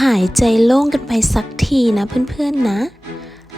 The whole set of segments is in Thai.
หายใจโล่งกันไปสักทีนะเพื่อนๆนะ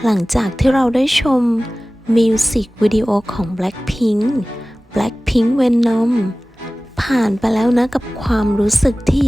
หลังจากที่เราได้ชมมิวสิกวิดีโอของ Blackpink Blackpink Venom ผ่านไปแล้วนะกับความรู้สึกที่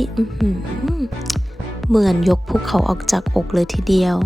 เหมือนยกภูเขาออกจากอกเลยทีเดียว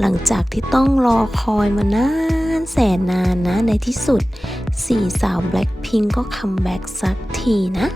หลังจากที่ต้องรอคอยมานานแสนนานนะ ในที่สุดสี่สาว Blackpink ก็คัมแบ็กสักทีนะ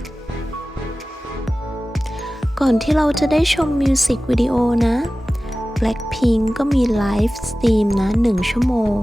ก่อนที่เราจะได้ชมมิวสิกวิดีโอนะ Blackpink ก็มีไลฟ์สตรีมนะ1 ชั่วโมง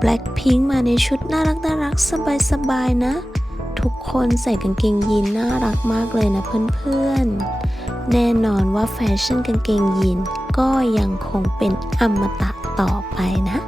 Blackpink มาในชุดน่ารักน่ารักสบายสบายๆนะ ทุกคนใส่กางเกงยีนน่ารักมากเลยนะเพื่อนๆ แน่นอนว่าแฟชั่นกางเกงยีนก็ยังคงเป็นอมตะต่อไปนะ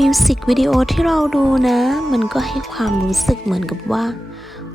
มิวสิกวิดีโอที่เราดูนะ มันก็ให้ความรู้สึกเหมือนกับว่า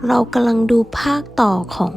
เรากำลังดูภาคต่อของ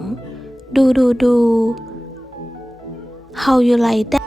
ดูดูดู How You Like That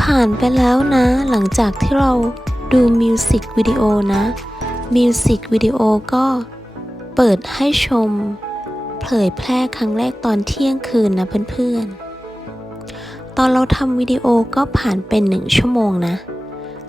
ผ่านไปแล้วนะ หลังจากที่เราดูมิวสิกวิดีโอนะมิวสิกวิดีโอก็เปิดให้ชม เผยแพร่ครั้งแรกตอนเที่ยงคืนนะเพื่อนๆ ตอนเราทำวิดีโอก็ผ่านเป็นหนึ่งชั่วโมงนะ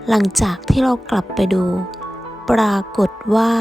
หลังจากที่เรากลับไปดู ปรากฏว่า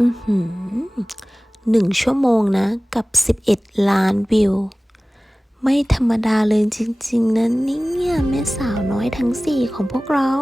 อือหือหนึ่งชั่วโมงนะ กับ 11 ล้านวิว ไม่ธรรมดาเลยจริง ๆนะเนี่ยแม่สาวน้อยทั้ง4ของพวกเรา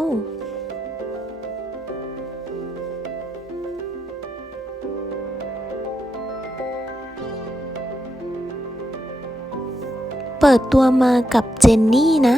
เปิดตัวมากับเจนนี่นะ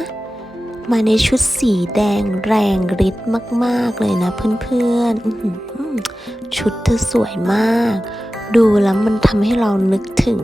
มาในชุดสีแดงแรงฤทธิ์มากๆเลยนะเพื่อนๆ ชุดเธอสวยมาก ดูแล้วมันทำให้เรานึกถึง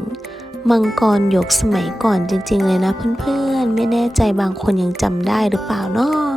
มังกรหยกสมัยก่อนจริงๆเลยนะเพื่อนๆ ไม่แน่ใจบางคนยังจำได้หรือเปล่าเนาะ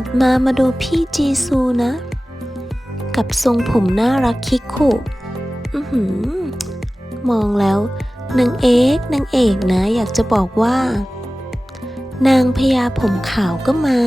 ถัดมามาดูพี่จีซูนะ กับทรงผมน่ารักคิกคุอื้อหือมองแล้วนางเอกนางเอกนะ อยากจะบอกว่า นางพญาผมขาวก็มา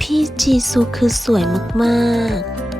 พี่จีซูคือสวยมาก ๆ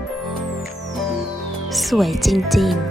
สวยจริงๆ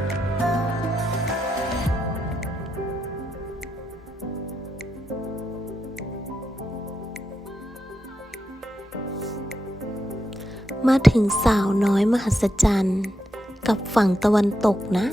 มาถึงสาวน้อยมหัศจรรย์กับฝั่งตะวันตกนะ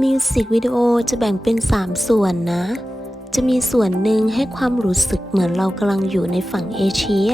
มิวสิกวิดีโอจะแบ่งเป็น 3 ส่วนนะ จะมีส่วนหนึ่งให้ความรู้สึกเหมือนเรากำลังอยู่ในฝั่งเอเชีย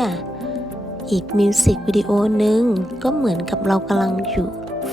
อีกมิวสิกวิดีโอหนึ่งก็เหมือนกับเรากำลังอยู่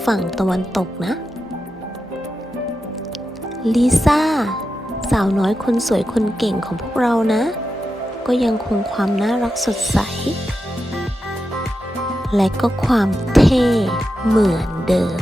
ฝั่งตะวันตกนะ ลิซ่า สาวน้อยคนสวยคนเก่งของพวกเรานะ ก็ยังคงความน่ารักสดใส และก็ความเท่เหมือนเดิม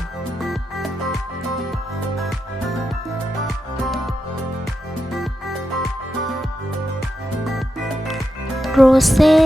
โรเซ่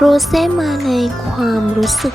โรเซ่มาในความรู้สึก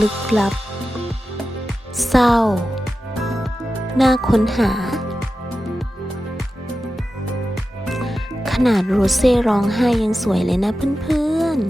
ลึกลับ เศร้า น่าค้นหา ขนาดโรเซ่ร้องไห้ยังสวยเลยนะเพื่อนๆ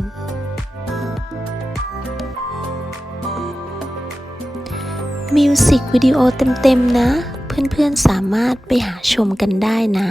มิวสิกวิดีโอเต็มๆนะ เพื่อนๆสามารถไปหาชมกันได้นะ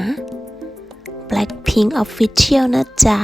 Blackpink Official นะจ๊ะ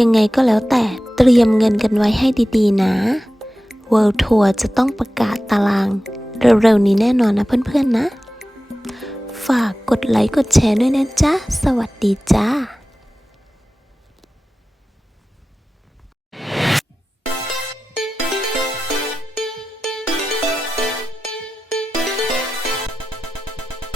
ยังไงก็แล้วแต่ เตรียมเงินกันไว้ให้ดีๆ นะ World Tour จะต้องประกาศตาราง เร็วๆ นี้แน่นอนนะเพื่อนๆนะ ฝากกดไลค์กดแชร์ด้วยนะจ๊ะ สวัสดีจ้า